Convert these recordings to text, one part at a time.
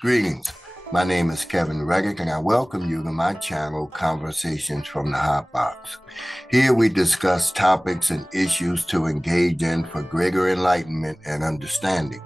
Greetings. My name is Kevin Reddick, and I welcome you to my channel, Conversations from the Hot Box. Here we discuss topics and issues to engage in for greater enlightenment and understanding.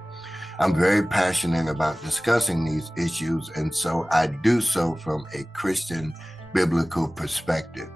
I'm very passionate about discussing these issues, and so I do so from a Christian biblical perspective.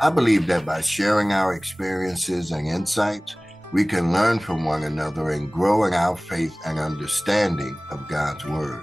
I believe that by sharing our experiences and insights, we can learn from one another and grow in our faith and understanding of God's Word.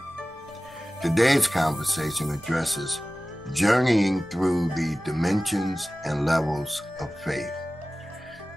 Today's conversation addresses journeying through the dimensions and levels of faith.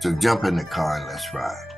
So jump in the car and let's ride.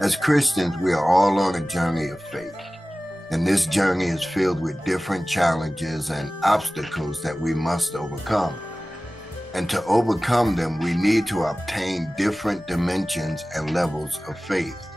As Christians, we are all on a journey of faith. And this journey is filled with different challenges and obstacles that we must overcome. And to overcome them, we need to obtain different dimensions and levels of faith.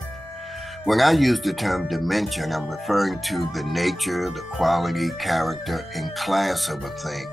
When I use the term dimension, I'm referring to the nature, the quality, character, and class of a thing.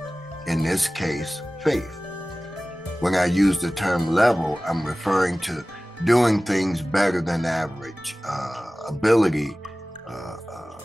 In this case, faith. When I use the term level, I'm referring to doing things better than average, uh, ability, uh, uh,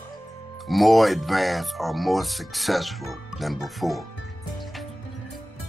more advanced or more successful than before.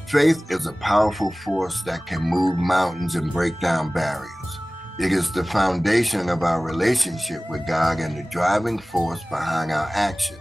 Faith is a powerful force that can move mountains and break down barriers. It is the foundation of our relationship with God and the driving force behind our actions.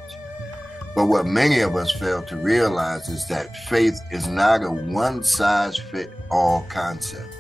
But what many of us fail to realize is that faith is not a one size fit all concept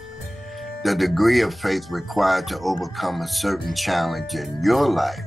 the degree of faith required to overcome a certain challenge in your life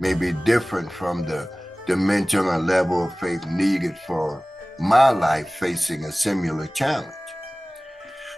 may be different from the dimension or level of faith needed for my life facing a similar challenge.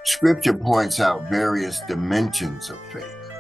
Scripture points out various dimensions of faith.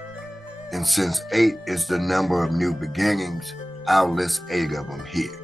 And since eight is the number of new beginnings, I'll list eight of them here.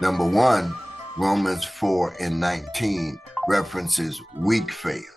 Number one, Romans 4 and 19 references weak faith.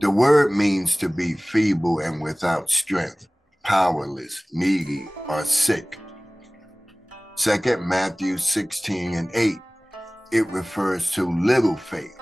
The word means to be feeble and without strength, powerless, needy, or sick. Second, Matthew 16 and 8, it refers to little faith,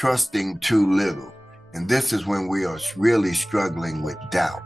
trusting too little. And this is when we are really struggling with doubt.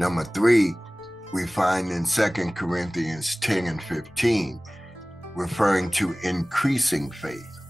Number three, we find in Second Corinthians 10 and 15, referring to increasing faith.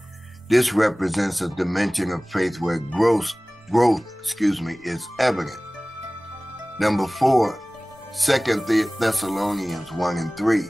This represents a dimension of faith where growth, growth, excuse me, is evident. Number four, Second Thessalonians 1 and 3.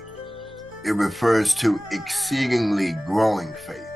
It refers to exceedingly growing faith.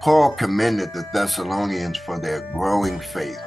Paul commended the Thessalonians for their growing faith.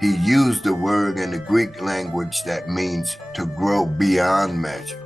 He used the word in the Greek language that means to grow beyond measure.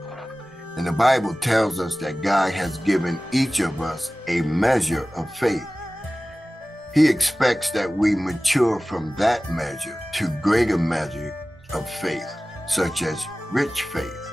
And the Bible tells us that God has given each of us a measure of faith. He expects that we mature from that measure to greater measure of faith, such as rich faith.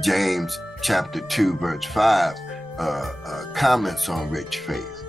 James chapter 2, verse 5 uh, uh, comments on rich faith,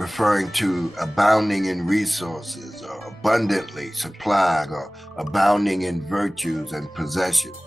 referring to abounding in resources or abundantly supplied or abounding in virtues and possessions.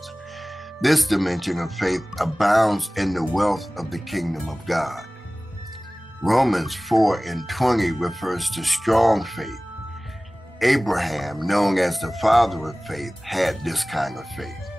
This dimension of faith abounds in the wealth of the kingdom of God. Romans 4 and 20 refers to strong faith. Abraham, known as the father of faith, had this kind of faith.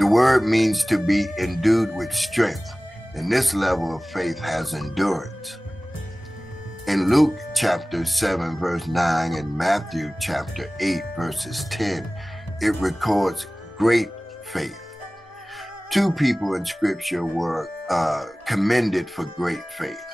The word means to be endued with strength, and this level of faith has endurance. In Luke chapter 7, verse 9, and Matthew chapter 8, verses 10, it records great faith two people in scripture were uh, commended for great faith.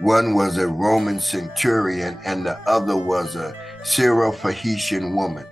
One was a Roman centurion, and the other was a Syrophoenician woman.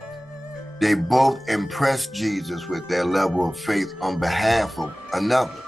They both impressed Jesus with their level of faith on behalf of another.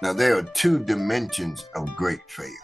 Now, there are two dimensions of great faith.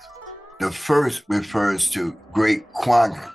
The first refers to great quantity.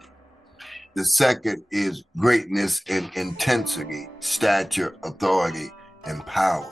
The second is greatness in intensity, stature, authority, and power.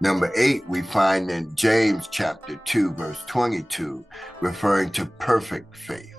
Number eight, we find in James chapter 2, verse 22, referring to perfect faith.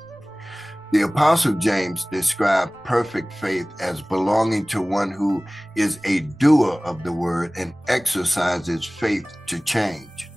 The Apostle James described perfect faith as belonging to one who is a doer of the word and exercises faith to change.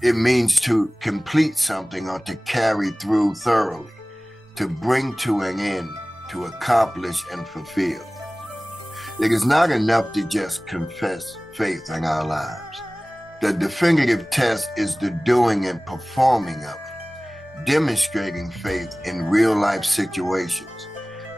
It means to complete something or to carry through thoroughly, to bring to an end, to accomplish and fulfill. It is not enough to just confess faith in our lives. The definitive test is the doing and performing of it, demonstrating faith in real life situations.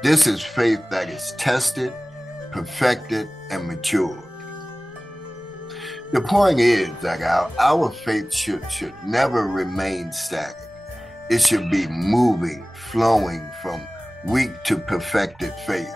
This is faith that is tested, perfected, and matured. The point is our, our faith should, should never remain static. It should be moving, flowing from weak to perfected faith.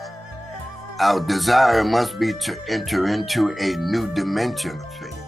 Our desire must be to enter into a new dimension of faith.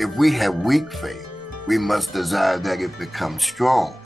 If we have weak faith, we must desire that it becomes strong.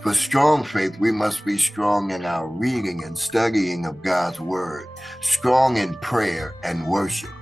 For strong faith, we must be strong in our reading and studying of God's Word, strong in prayer and worship.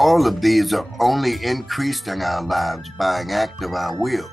All of these are only increased in our lives by an act of our will.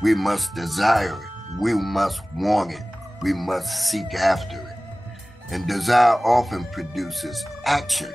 We must desire it, we must want it, we must seek after it and desire often produces action.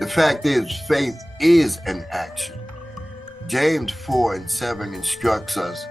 The fact is, faith is an action. James 4 and 7 instructs us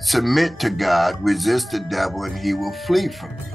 submit to God, resist the devil, and he will flee from you.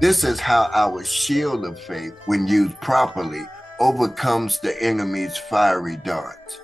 This is how our shield of faith, when used properly, overcomes the enemy's fiery darts.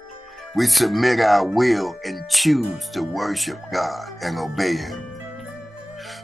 We submit our will and choose to worship God and obey Him.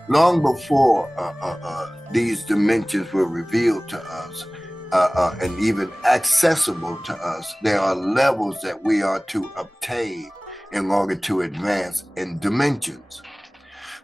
Long before uh, uh, uh, these dimensions were revealed to us uh, uh, and even accessible to us, there are levels that we are to obtain in order to advance in dimensions.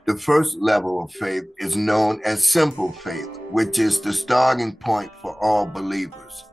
The first level of faith is known as simple faith, which is the starting point for all believers.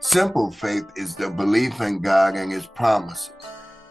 Simple faith is the belief in God and His promises.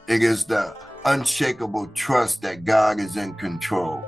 It is the unshakable trust that God is in control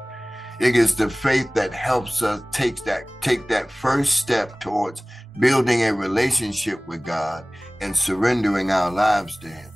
it is the faith that helps us take that take that first step towards building a relationship with God and surrendering our lives to Him.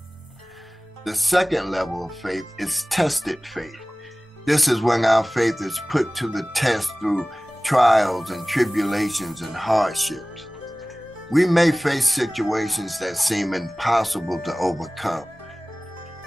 The second level of faith is tested faith. This is when our faith is put to the test through trials and tribulations and hardships. We may face situations that seem impossible to overcome.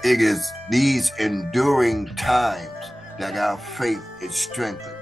It is these enduring times that our faith is strengthened.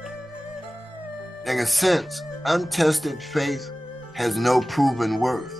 In a sense, untested faith has no proven worth,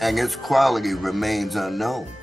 and its quality remains unknown.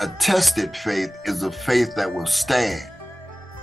A tested faith is a faith that will stand.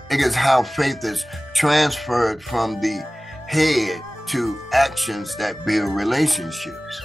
It is how faith is transferred from the head to actions that build relationships.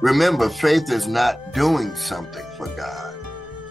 Remember, faith is not doing something for God.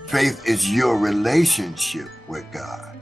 Faith is your relationship with God.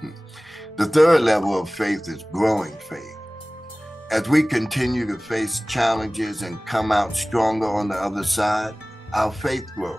Hmm. The third level of faith is growing faith. As we continue to face challenges and come out stronger on the other side, our faith grows.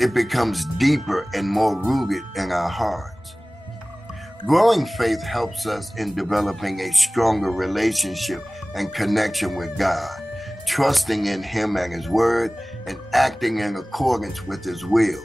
It becomes deeper and more rooted in our hearts. Growing faith helps us in developing a stronger relationship and connection with God, trusting in Him and His Word, and acting in accordance with His will.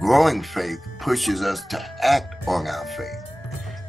Growing faith pushes us to act on our faith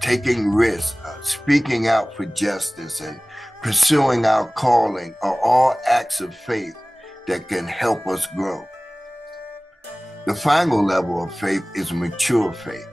taking risks, uh, speaking out for justice, and pursuing our calling are all acts of faith that can help us grow. The final level of faith is mature faith.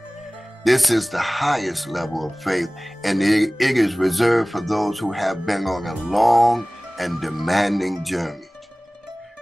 This is the highest level of faith, and it, is reserved for those who have been on a long and demanding journey.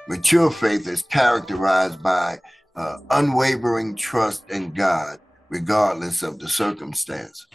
Mature faith is characterized by uh, unwavering trust in God regardless of the circumstance.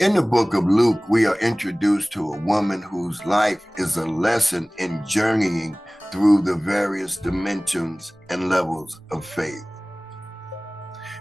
In the book of Luke, we are introduced to a woman whose life is a lesson in journeying through the various dimensions and levels of faith.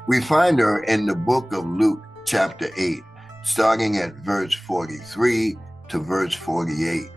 We find her in the book of Luke, chapter 8, starting at verse 43 to verse 48.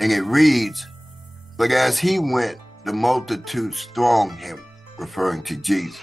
And it reads, But as he went, the multitudes thronged him, referring to Jesus.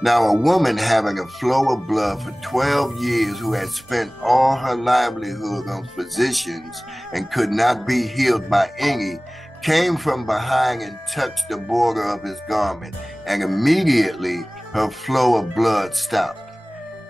Now, a woman having a flow of blood for 12 years who had spent all her livelihood on physicians and could not be healed by any, came from behind and touched the border of his garment, and immediately her flow of blood stopped.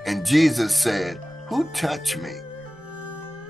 And Jesus said, Who touched me?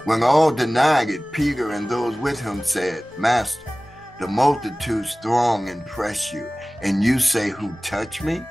When all denied it, Peter and those with him said, Master, the multitudes throng and press you, and you say, Who touched me?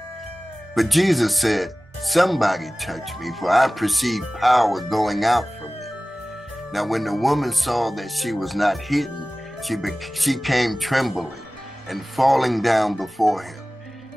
But Jesus said, Somebody touched me, for I perceive power going out from me. Now, when the woman saw that she was not hidden, she, she came trembling and falling down before him.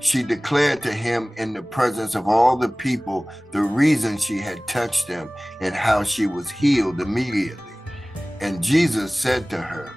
She declared to him in the presence of all the people the reason she had touched him and how she was healed immediately. And Jesus said to her,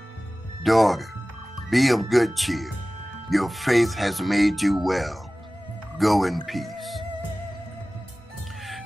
Daughter, be of good cheer. Your faith has made you well. Go in peace.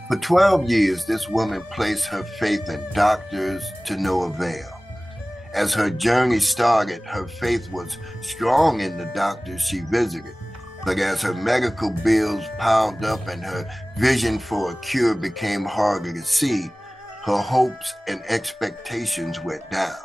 For 12 years, this woman placed her faith in doctors to no avail. As her journey started, her faith was strong in the doctors she visited. But as her medical bills piled up and her vision for a cure became harder to see, her hopes and expectations went down.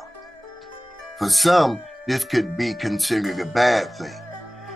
For some, this could be considered a bad thing.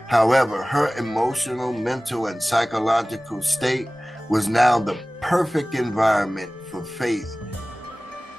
However, her emotional, mental, and psychological state was now the perfect environment for faith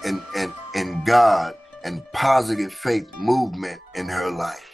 in, in, in God and positive faith movement in her life.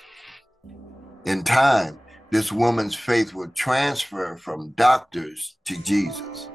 In time, this woman's faith will transfer from doctors to Jesus.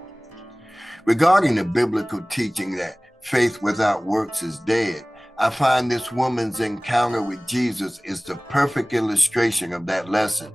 Regarding the biblical teaching that faith without works is dead, I find this woman's encounter with Jesus is the perfect illustration of that lesson.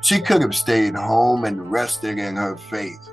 She could have stayed home and rested in her faith.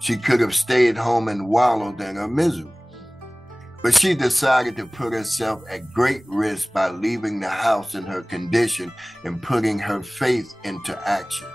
She could have stayed home and wallowed in her misery. But she decided to put herself at great risk by leaving the house in her condition and putting her faith into action.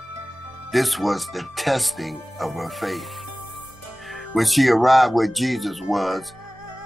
This was the testing of her faith. When she arrived where Jesus was,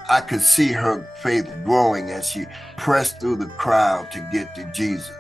I could see her faith growing as she pressed through the crowd to get to Jesus.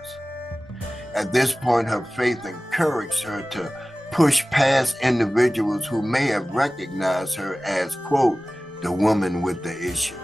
At this point, her faith encouraged her to push past individuals who may have recognized her as, quote, the woman with the issue.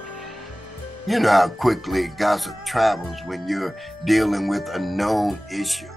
You know how quickly gossip travels when you're dealing with a known issue.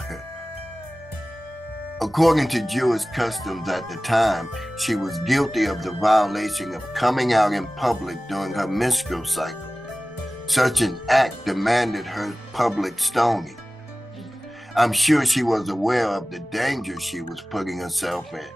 According to Jewish customs at the time, she was guilty of the violation of coming out in public during her menstrual cycle. Such an act demanded her public stoning. I'm sure she was aware of the danger she was putting herself in.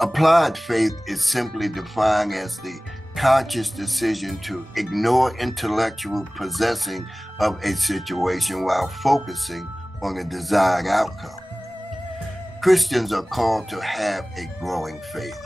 Applied faith is simply defined as the conscious decision to ignore intellectual possessing of a situation while focusing on a desired outcome. Christians are called to have a growing faith,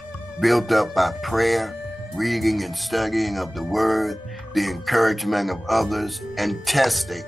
built up by prayer, reading and studying of the Word, the encouragement of others, and testing.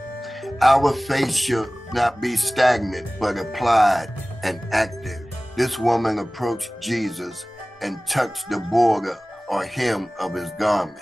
Our faith should not be stagnant, but applied and active. This woman approached Jesus and touched the border or hem of his garment.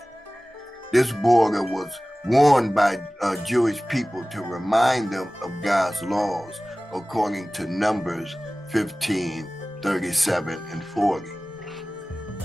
This border was worn by uh, Jewish people to remind them of God's laws, according to Numbers 15, 37, and 40.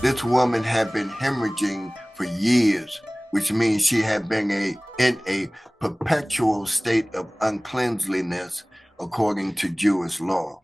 This woman had been hemorrhaging for years, which means she had been a, in a perpetual state of uncleanliness according to Jewish law.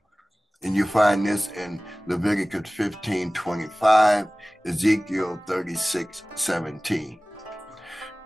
And you find this in Leviticus 15 25, Ezekiel 36 17.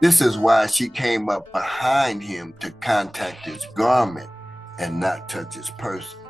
This is why she came up behind him to contact his garment and not touch his person.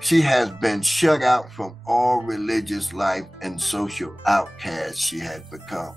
She has been shut out from all religious life and social outcast she had become.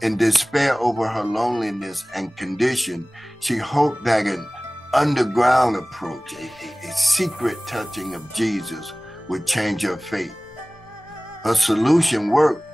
In despair over her loneliness and condition, she hoped that an underground approach, a, a, a secret touching of Jesus, would change her fate. Her solution worked,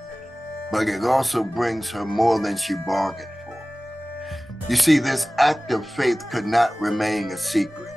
but it also brings her more than she bargained for. You see, this act of faith could not remain a secret.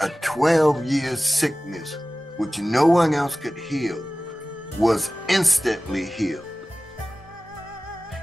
A 12 year sickness, which no one else could heal, was instantly healed.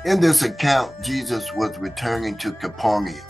In this account, Jesus was returning to Capernaum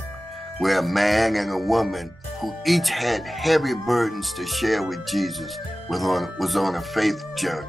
where a man and a woman who each had heavy burdens to share with Jesus was on, was on a faith journey.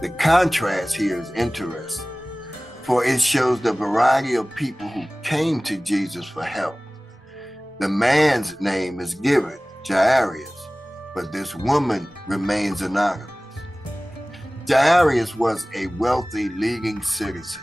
The contrast here is interesting, for it shows the variety of people who came to Jesus for help. The man's name is given, Jairus, but this woman remains anonymous. Jairus was a wealthy leading citizen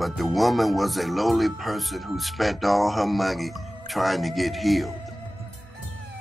but the woman was a lowly person who spent all her money trying to get healed.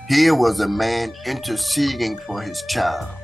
Here was a man interceding for his child,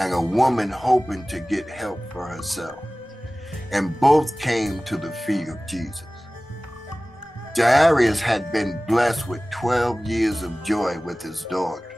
and a woman hoping to get help for herself. And both came to the feet of Jesus. Jairus had been blessed with 12 years of joy with his daughter,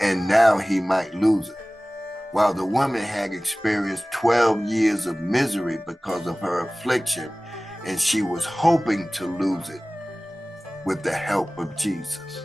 and now he might lose it. While the woman had experienced 12 years of misery because of her affliction, and she was hoping to lose it with the help of Jesus.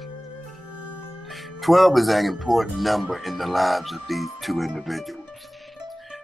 12 is an important number in the lives of these two individuals.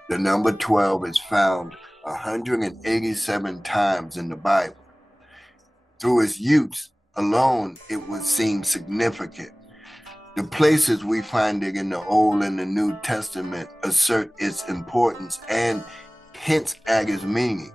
The number 12 is found 187 times in the Bible. Through its use alone, it would seem significant. The places we find it in the Old and the New Testament assert its importance and hints at its meaning.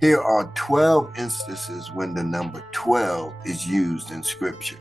Here are 12 instances when the number 12 is used in Scripture.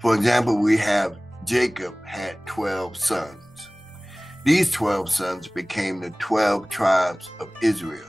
For example, we have Jacob had 12 sons. These 12 sons became the 12 tribes of Israel.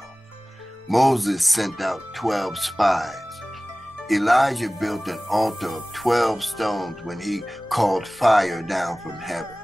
Moses sent out 12 spies. Elijah built an altar of 12 stones when he called fire down from heaven.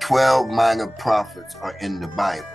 12 minor prophets are in the Bible.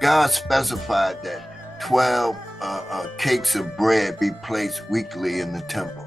God specified that 12 uh, uh, cakes of bread be placed weekly in the temple.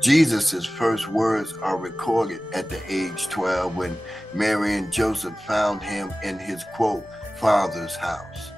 Jesus' first words are recorded at the age 12 when Mary and Joseph found him in his quote, Father's house.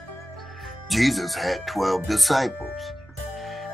Jesus had 12 disciples.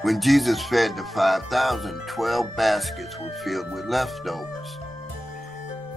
When Jesus fed the 5,000, 12 baskets were filled with leftovers.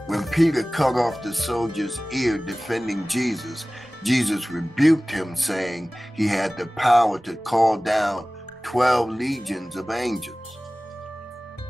When Peter cut off the soldier's ear defending Jesus, Jesus rebuked him, saying he had the power to call down 12 legions of angels.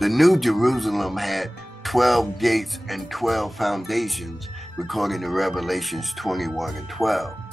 The New Jerusalem had 12 gates and 12 foundations, according to Revelations 21 and 12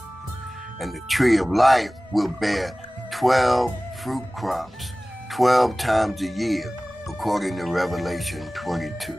and the tree of life will bear 12 fruit crops 12 times a year, according to Revelation 22.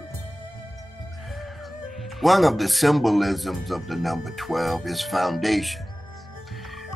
One of the symbolisms of the number 12 is foundation.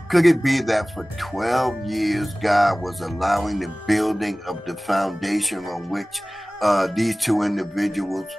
Could it be that for 12 years God was allowing the building of the foundation on which uh, these two individuals'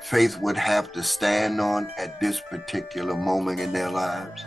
faith would have to stand on at this particular moment in their lives?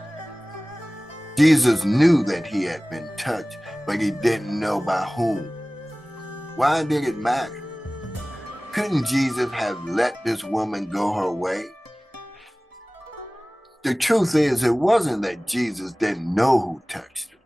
Jesus knew that he had been touched, but he didn't know by whom. Why did it matter? Couldn't Jesus have let this woman go her way? The truth is, it wasn't that Jesus didn't know who touched her.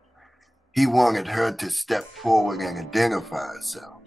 He wanted her to step forward and identify herself.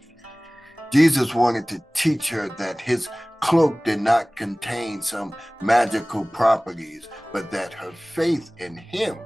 Jesus wanted to teach her that his cloak did not contain some magical properties, but that her faith in him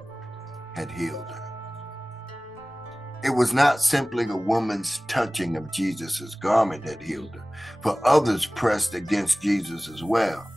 had healed her. It was not simply the woman's touching of Jesus' garment that healed her, for others pressed against Jesus as well.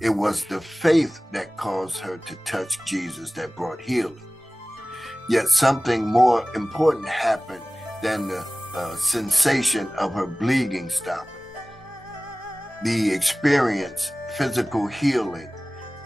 It was the faith that caused her to touch Jesus that brought healing. Yet something more important happened than the uh, sensation of her bleeding stopping. The experience, physical healing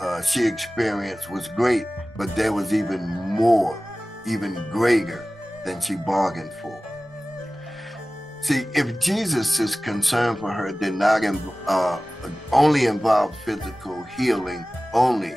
uh, she experienced was great, but there was even more, even greater than she bargained for. See, if Jesus' concern for her did not uh, only involve physical healing only,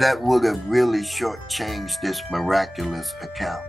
that would have really shortchanged this miraculous account.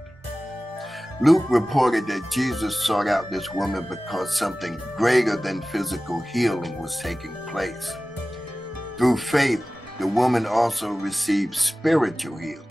Luke reported that Jesus sought out this woman because something greater than physical healing was taking place. Through faith, the woman also received spiritual healing.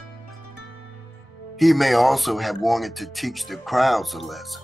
He may also have wanted to teach the crowds a lesson.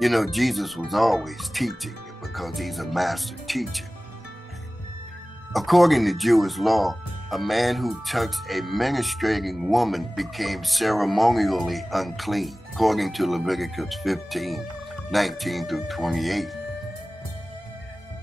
You know, Jesus was always teaching because he's a master teacher. According to Jewish law, a man who touched a ministrating woman became ceremonially unclean, according to Leviticus 15 19 through 28.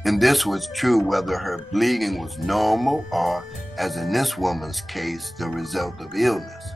And this was true whether her bleeding was normal or, as in this woman's case, the result of illness.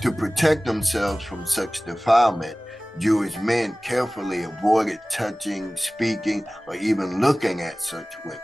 To protect themselves from such defilement, Jewish men carefully avoided touching, speaking, or even looking at such women.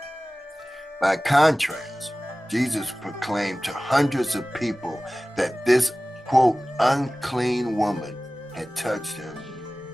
By contrast, Jesus proclaimed to hundreds of people that this, quote, unclean woman had touched him,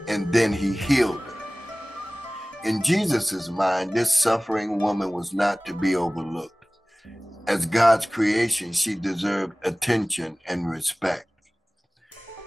and then he healed her. In Jesus' mind, this suffering woman was not to be overlooked. As God's creation, she deserved attention and respect.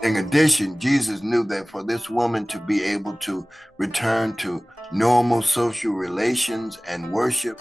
In addition, Jesus knew that for this woman to be able to return to normal social relations and worship,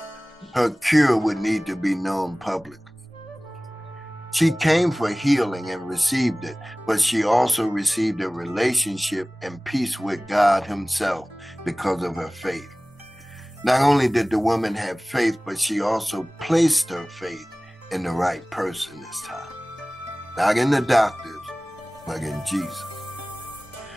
her cure would need to be known publicly. She came for healing and received it, but she also received a relationship and peace with God Himself because of her faith. Not only did the woman have faith, but she also placed her faith in the right person this time. Not in the doctors, but in Jesus.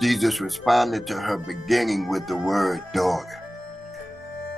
Jesus responded to her beginning with the word daughter.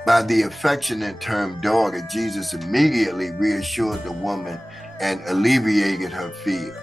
By the affectionate term daughter, Jesus immediately reassured the woman and alleviated her fears.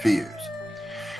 Fears.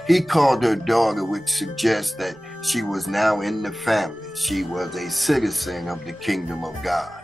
He called her daughter, which suggests that she was now in the family. She was a citizen of the kingdom of God.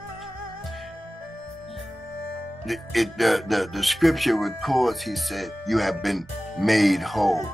It, the, the, the scripture records, he said, You have been made whole.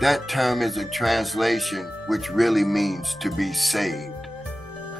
That term is a translation which really means to be saved.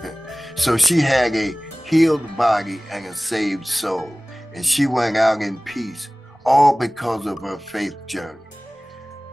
so she had a healed body and a saved soul and she went out in peace, all because of her faith journey.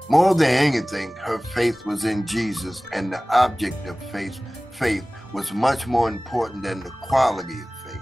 More than anything, her faith was in Jesus, and the object of faith, faith was much more important than the quality of faith.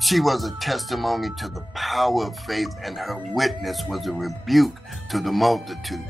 She was a testimony to the power of faith, and her witness was a rebuke to the multitudes.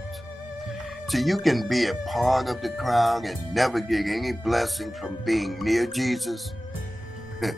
So you can be a part of the crowd and never get any blessing from being near Jesus. it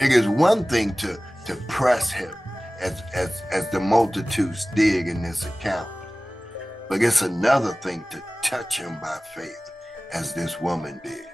is one thing to to press him as, as, as the multitudes did in this account. But it's another thing to touch him by faith as this woman did.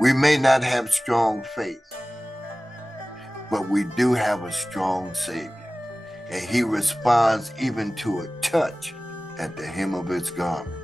We may not have strong faith, but we do have a strong Savior. And he responds even to a touch at the hem of his garment.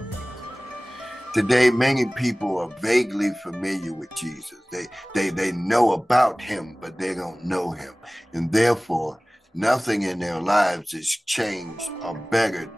Today, many people are vaguely familiar with Jesus. They, they, they know about him, but they don't know him. And therefore, nothing in their lives is changed or bettered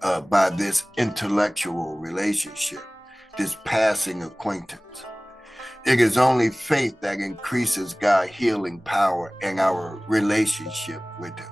uh, by this intellectual relationship, this passing acquaintance. It is only faith that increases God's healing power in our relationship with Him.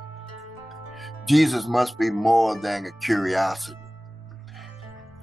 Jesus must be more than a curiosity.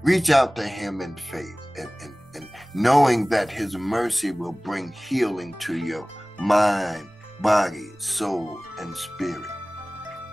Reach out to him in faith and, and, and knowing that his mercy will bring healing to your mind, body, soul, and spirit.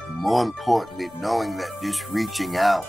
And more importantly, knowing that this reaching out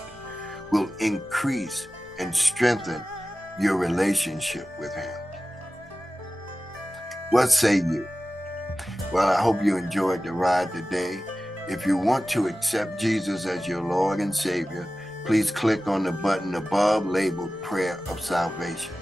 will increase and strengthen your relationship with him. What say you? Well, I hope you enjoyed the ride today. If you want to accept Jesus as your Lord and Savior, please click on the button above labeled Prayer of Salvation.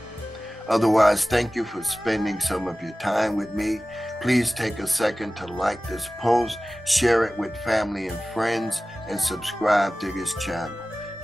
Otherwise, thank you for spending some of your time with me. Please take a second to like this post, share it with family and friends, and subscribe to this channel.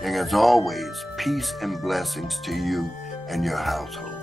And as always, peace and blessings to you and your household.